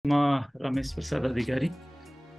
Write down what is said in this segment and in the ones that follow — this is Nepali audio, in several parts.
म रमेश प्रसाद अधिकारी।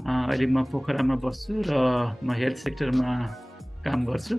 अहिले म पोखरामा बस्छु र म हेल्थ सेक्टरमा काम गर्छु।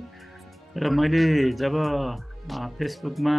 र मैले जब फेसबुकमा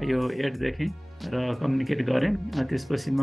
यो एड देखेँ र कम्युनिकेट गरेँ त्यसपछि म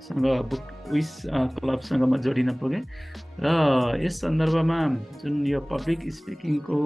सँग बुक विस क्लबसँग म जोडिन पुगेँ। र यस सन्दर्भमा जुन यो पब्लिक स्पिकिङको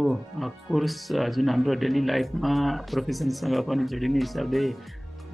कोर्स जुन हाम्रो डेली लाइफमा प्रोफेसनसँग पनि जोडिने हिसाबले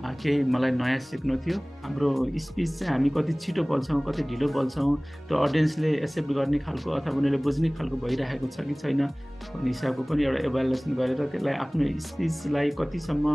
केही मलाई नयाँ सिक्नु थियो। हाम्रो स्पिच चाहिँ हामी कति छिटो बोल्छौँ कति ढिलो बोल्छौँ त्यो अडियन्सले एक्सेप्ट गर्ने खालको अथवा उनीहरूले बुझ्ने खालको भइरहेको छ कि छैन भन्ने हिसाबको पनि एउटा इभ्यालुएसन गरेर त्यसलाई आफ्नो स्पिचलाई कतिसम्म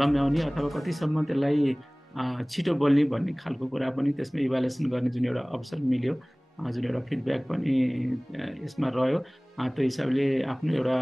लम्ब्याउने अथवा कतिसम्म त्यसलाई छिटो बोल्ने भन्ने खालको कुरा पनि त्यसमा इभ्यालुएसन गर्ने जुन एउटा अवसर मिल्यो। जुन एउटा फिडब्याक पनि यसमा रह्यो। त्यो हिसाबले आफ्नो एउटा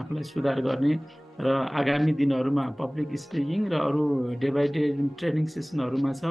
आफूलाई सुधार गर्ने र आगामी दिनहरूमा पब्लिक स्पिकिङ र अरू डे बाई डे जुन ट्रेनिङ सेसनहरूमा छ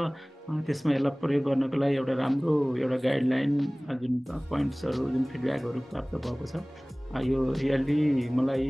त्यसमा यसलाई प्रयोग गर्नको लागि एउटा राम्रो एउटा गाइडलाइन जुन पोइन्ट्सहरू जुन फिडब्याकहरू प्राप्त भएको छ। यो रियल्ली मलाई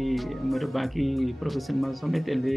मेरो बाँकी प्रोफेसनमा समेत यसले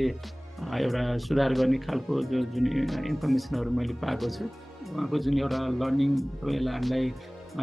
एउटा सुधार गर्ने खालको जो जुन इन्फर्मेसनहरू मैले पाएको छु उहाँको जुन एउटा लर्निङ यसलाई हामीलाई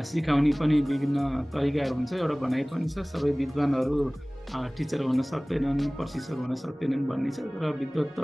सिकाउने पनि विभिन्न तरिकाहरू हुन्छ। एउटा भनाइ पनि छ सबै विद्वानहरू टिचर हुन सक्दैनन् प्रशिक्षक हुन सक्दैनन् भन्ने छ र विद्वत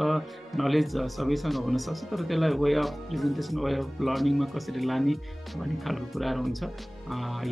नलेज सबैसँग हुनसक्छ तर त्यसलाई way of presentation way of लर्निङमा कसरी लाने भन्ने खालको कुराहरू हुन्छ।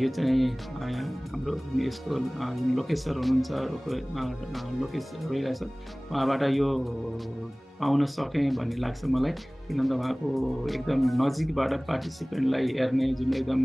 यो चाहिँ हाम्रो यसको जुन लोकेश सर हुनुहुन्छ लोकेश रोइरहेछ उहाँबाट यो पाउन सकेँ भन्ने लाग्छ मलाई। किनभने उहाँको एकदम नजिकबाट पार्टिसिपेन्टलाई हेर्ने जुन एकदम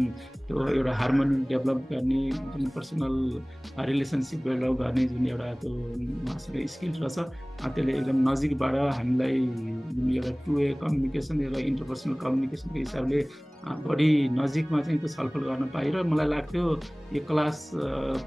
त्यो एउटा हार्मोनी डेभलप गर्ने जुन पर्सनल रिलेसनसिप डेभलप गर्ने जुन एउटा त्यो उहाँसँग स्किल रहेछ त्यसले एकदम नजिकबाट हामीलाई एउटा टु वे कम्युनिकेसन एउटा इन्टरपर्सनल कम्युनिकेसनको हिसाबले बढी नजिकमा चाहिँ त्यो छलफल गर्न पाएँ र मलाई लाग्थ्यो यो क्लास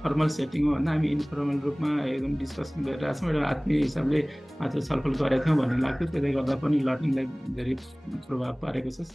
फर्मल सेटिङ हो भन्दा हामी इन्फर्मल रूपमा एकदम डिस्कसन गरिरहेको छौँ एउटा आत्मीय हिसाबले त्यो छलफल गरेका थियौँ भन्ने लाग्थ्यो। त्यसले गर्दा पनि लर्निङलाई धेरै प्रभाव पारेको छ।